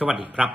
สวัสดีครับ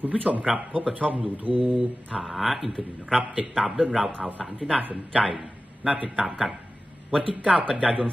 คุณผู้ชมครับพบกับช่อง YouTube ถาอินเทอร์เน็ตนะครับ ติดตามเรื่องราวข่าวสารที่น่าสนใจ น่าติดตามกัน วันที่ 9 กันยายน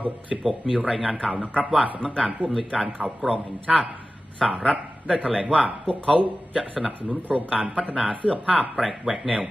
2566 มีรายงานข่าวนะครับ ว่าสำนักงานผู้อำนวยการข่าวกรองแห่งชาติสหรัฐได้แถลงว่าพวกเขาจะสนับสนุนโครงการพัฒนาเสื้อผ้าแปลกแหวกแนว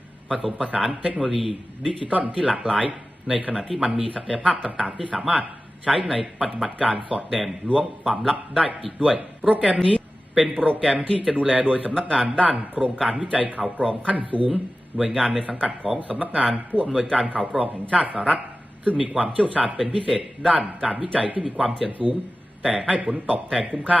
ผสมผสานเทคโนโลยีดิจิตอลที่หลากหลาย ในขณะที่มันมีศักยภาพต่างๆ ที่สามารถใช้ในปฏิบัติการสอดแนมล้วงความลับได้อีกด้วย โปรแกรมนี้ เป็นโปรแกรมที่จะดูแลโดยสำนักงานด้านโครงการวิจัยข่าวกรองขั้นสูง หน่วยงานในสังกัดของสำนักงานผู้อำนวยการข่าวกรองแห่งชาติสหรัฐ ซึ่งมีความเชี่ยวชาญเป็นพิเศษ ด้านการวิจัยที่มีความเสี่ยงสูง แต่ให้ผลตอบแทนคุ้มค่า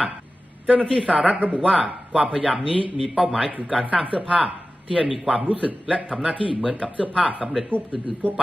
เจ้าหน้าที่สหรัฐระบุว่าความพยายามนี้มีเป้าหมายคือการสร้างเสื้อผ้า ที่ให้มีความรู้สึกและทำหน้าที่เหมือนกับเสื้อผ้าสำเร็จรูปอื่นๆทั่วไป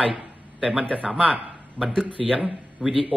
แต่มันจะสามารถบันทึกเสียงวิดีโอ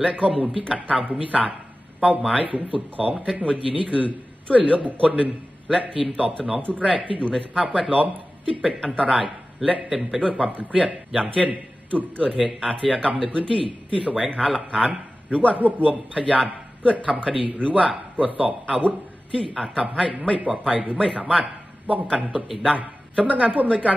และข้อมูลพิกัดทางภูมิศาสตร์ เป้าหมายสูงสุดของเทคโนโลยีนี้คือช่วยเหลือบุคคลหนึ่ง และทีมตอบสนองชุดแรกที่อยู่ในสภาพแวดล้อมที่เป็นอันตราย และเต็มไปด้วยความตึงเครียด อย่างเช่น จุดเกิดเหตุอาชญากรรมในพื้นที่ที่แสวงหาหลักฐาน หรือว่ารวบรวมพยานเพื่อทำคดี หรือว่าตรวจสอบอาวุธ ที่อาจทำให้ไม่ปลอดภัยหรือไม่สามารถป้องกันตนเองได้สำนักงานผู้อำนวยการ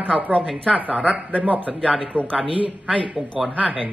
ข่าวกรองแห่งชาติสหรัฐได้มอบสัญญาในโครงการนี้ให้องค์กร 5 แห่ง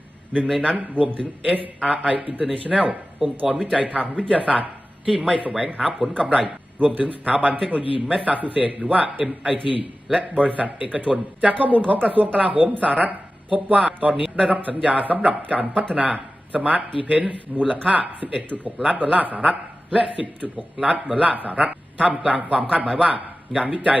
หนึ่งในนั้นรวมถึง SRI International องค์กรวิจัยทางวิทยาศาสตร์ ที่ไม่แสวงหาผลกำไร รวมถึงสถาบันเทคโนโลยีแมสซาชูเซตส์หรือว่า MIT และบริษัทเอกชน จากข้อมูลของกระทรวงกลาโหมสหรัฐ พบว่าตอนนี้ได้รับสัญญาสำหรับการพัฒนา Smart e p e n s มูลค่า 11.6 ล้านดอลลาร์สหรัฐ และ 10.6 ล้านดอลลาร์สหรัฐท่ามกลางความคาดหมายว่า งานวิจัย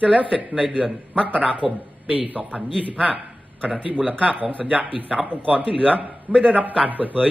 จะแล้วเสร็จในเดือนมกราคมปี 2025 ณะที่มูลค่าของสัญญาอีก 3 องค์กรที่เหลือ ไม่ได้รับการเปิดเผย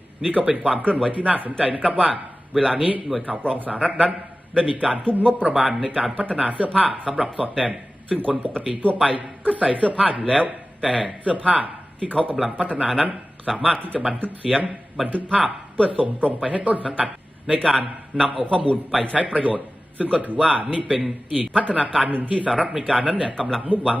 นี่ก็เป็นความเคลื่อนไหวที่น่าสนใจนะครับว่า เวลานี้หน่วยข่าวกรองสหรัฐนั้น ได้มีการทุ่มงบประมาณในการพัฒนาเสื้อผ้าสำหรับสอดแนมซึ่งคนปกติทั่วไปก็ใส่เสื้อผ้าอยู่แล้ว แต่เสื้อผ้าที่เขากำลังพัฒนานั้น สามารถที่จะบันทึกเสียง บันทึกภาพเพื่อส่งตรงไปให้ต้นสังกัด ในการนำเอาข้อมูลไปใช้ประโยชน์ ซึ่งก็ถือว่านี่เป็นอีกพัฒนาการหนึ่งที่สหรัฐอเมริกานั้นเนี่ยกำลังมุ่งหวัง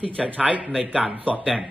ที่จะใช้ในการสอดแนม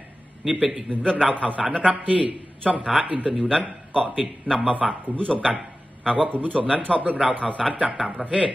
นี่เป็นอีกหนึ่งเรื่องราวข่าวสารนะครับ ที่ช่องถาอินเตอร์นิวนั้นเกาะติดนำมาฝากคุณผู้ชมกัน หากว่าคุณผู้ชมนั้นชอบเรื่องราวข่าวสารจากต่างประเทศ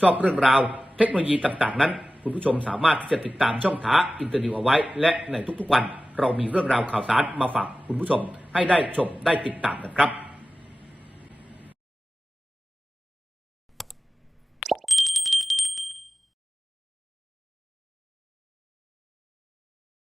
ชอบเรื่องราว เทคโนโลยีต่างๆ นั้น คุณผู้ชมสามารถที่จะติดตามช่องถาอินเตอร์นิวเอาไว้ และในทุกๆวัน เรามีเรื่องราวข่าวสารมาฝากคุณผู้ชมให้ได้ชมได้ติดตามกันครับ